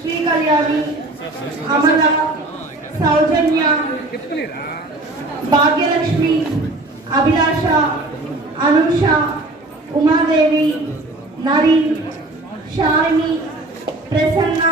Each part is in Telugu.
శ్రీ కళ్యాణి అమల సౌజన్య భాగ్యలక్ష్మి అభిలాష అనుష ఉమాదేవి నరి షాలిని ప్రసన్న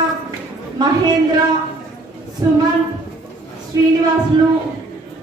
మహేంద్ర సుమన్ శ్రీనివాసులు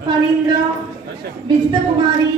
ఫణీంద్ర విజిత కుమారి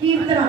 కీర్తన.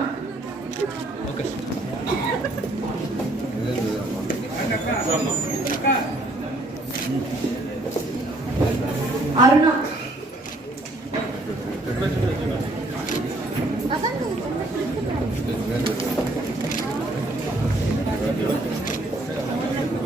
అరుణ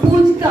పూజిత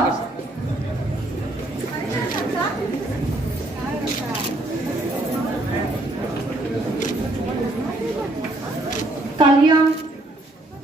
కళ్యాణ్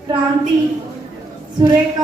క్రాంతి సురేఖ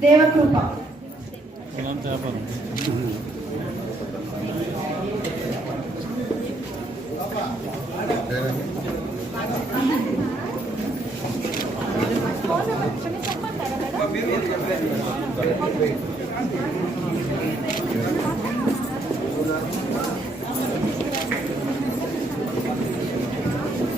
దేవకృప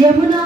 Diáfana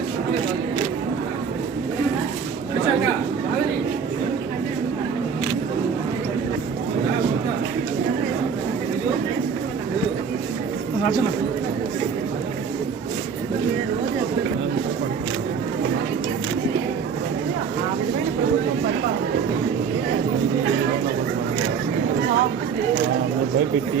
భయపెట్టి.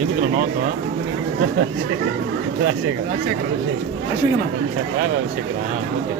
ఎందుకు నవ్వుతావా? రాజశేఖర్. రాజశేఖర్. రాజశేఖర్. ఓకే.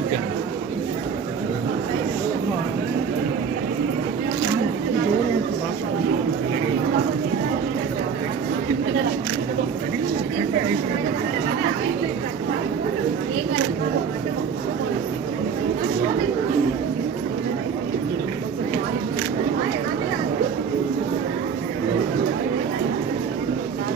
ఓకే.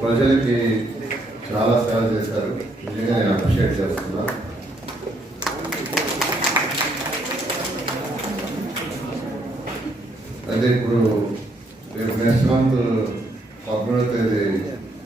ప్రజలకి చాలా సేవ చేశారు. నిజంగా నేను అప్రిషియేట్ చేస్తున్నా. అదే ఇప్పుడు రేపు నెక్స్ట్ మంత్ పదమూడవ తేదీ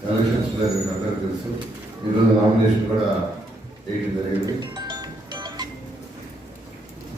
ఎలక్షన్స్ మీకు అందరికీ తెలుసు ఈరోజు నామినేషన్ కూడా వేయడం జరిగింది.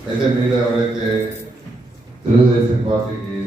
అయితే మీరు ఎవరైతే తెలుగుదేశం పార్టీకి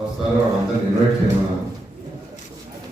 వస్తారో వాళ్ళందరినీ ఇన్వైట్ చేయమన్నా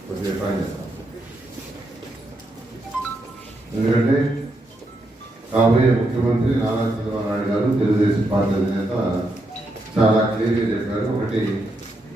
కొద్దిగా ట్రై చేస్తాం ఎందుకంటే కాబోయే ముఖ్యమంత్రి నారా చంద్రబాబు నాయుడు గారు తెలుగుదేశం పార్టీ అధినేత చాలా క్లియర్గా చెప్పారు. ఒకటి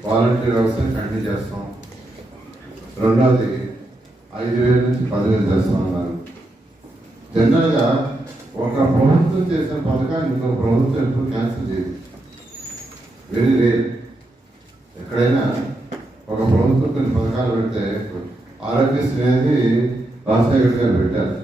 వాలంటీర్ వ్యవస్థను కంటిన్యూ చేస్తాం. రెండవది ఐదు వేల నుంచి పదివేలు చేస్తాం అన్నారు జనరల్గా ఒక ప్రభుత్వం చేసిన పథకాన్ని ఇంకొక ప్రభుత్వం ఎప్పుడు క్యాన్సిల్ చేయదు. వెరీ రేర్ ఎక్కడైనా ఒక ప్రభుత్వం కొన్ని పథకాలు పెడితే ఆరోగ్యశ్రీ అనేది రాజశేఖర్ గారు పెట్టారు.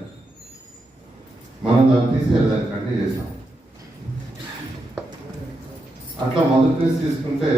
మనం దాన్ని తీసేయాలి దాన్ని చేసాం అట్లా మొదటి నుంచి తీసుకుంటే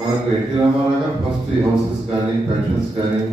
మనకు ఎన్టీ రామారావు గారు ఫస్ట్ హౌసెస్ కానీ పెన్షన్స్ కానీ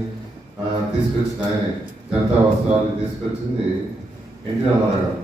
తీసుకొచ్చిన ఆయన. జనతా వస్త్రాలు తీసుకొచ్చింది ఎన్టీ రామారావు. గారు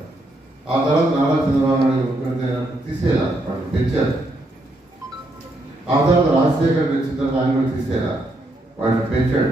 ఆ తర్వాత నారా చంద్రబాబు నాయుడు ముఖ్యమంత్రి అయిన తీసేయాల వాళ్ళు పెంచారు ఆ తర్వాత రాజశేఖర్ పెంచిన తర్వాత ఆయన కూడా తీసేయాల వాడిని పెంచాడు.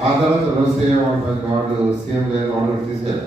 ఆ తర్వాత రోసయ్య వాడు వాడు సీఎం లేని వాడు కూడా తీసేయాలి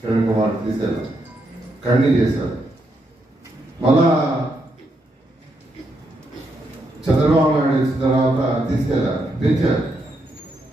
కిరణ్ కుమార్ తీసేయాలి కండి చేశారు. మళ్ళా చంద్రబాబు నాయుడు వచ్చిన తర్వాత తీసేయాల పెంచారు.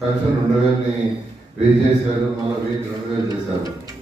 పెన్షన్ రెండు వేలని వెయ్యి చేశారు మళ్ళీ వెయ్యి రెండు వేలు చేశారు.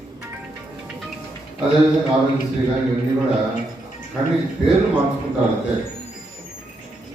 అదేవిధంగా ఆరోగ్యశ్రీ కానీ ఇవన్నీ కూడా కానీ పేర్లు మార్చుకుంటారు అంతే.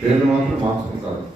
పేర్లు మాత్రం మార్చుకుంటారు.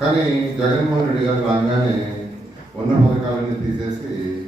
కానీ జగన్మోహన్ రెడ్డి గారు రాగానే ఉన్న పథకాలన్నీ తీసేసి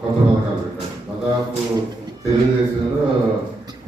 కొత్త పథకాలు పెట్టాడు దాదాపు తెలుగుదేశంలో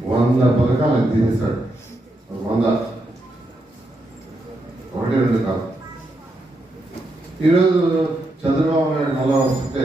వంద పథకాలు ఆయన తీసేశాడు. వంద. ఒకటి రెండు కాదు. ఈరోజు చంద్రబాబు నాయుడు మళ్ళా వస్తుంటే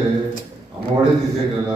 అమ్మఒడే తీసేయగల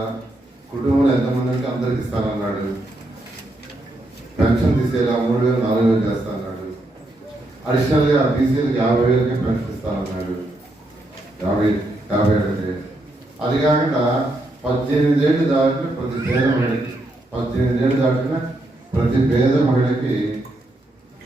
కుటుంబంలో ఎంతమంది ఉంటే అందరికి ఇస్తానన్నాడు. పెన్షన్ తీసేలా మూడు వేలు నాలుగు వేలు చేస్తా అన్నాడు అడిషనల్ బీసీలకు యాభై వేలకి పెన్షన్ ఇస్తానన్నాడు. యాభై యాభై ఏళ్ళకి అది కాకుండా పద్దెనిమిది ఏళ్ళు దాటిన ప్రతి పేద మహిళకి పద్దెనిమిది ఏళ్ళు దాటిన ప్రతి పేద మహిళకి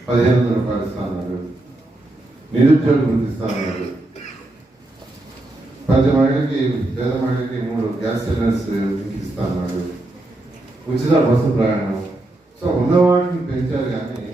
పదిహేను వందల రూపాయలు ఇస్తానన్నాడు. నిరుద్యోగం వృత్తి ఇస్తానన్నాడు. ప్రతి మహిళకి పేద మహిళకి మూడు గ్యాస్ సిలిండర్స్ ఇస్తానన్నాడు ఉచిత బస్సు ప్రయాణం. సో ఉన్నవాడిని పెంచారు కానీ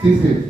తీసేది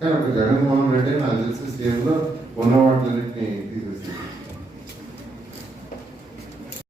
కానీ అప్పుడు జగన్మోహన్ రెడ్డి నాకు తెలిసి సీఎంలో ఉన్నవాటిని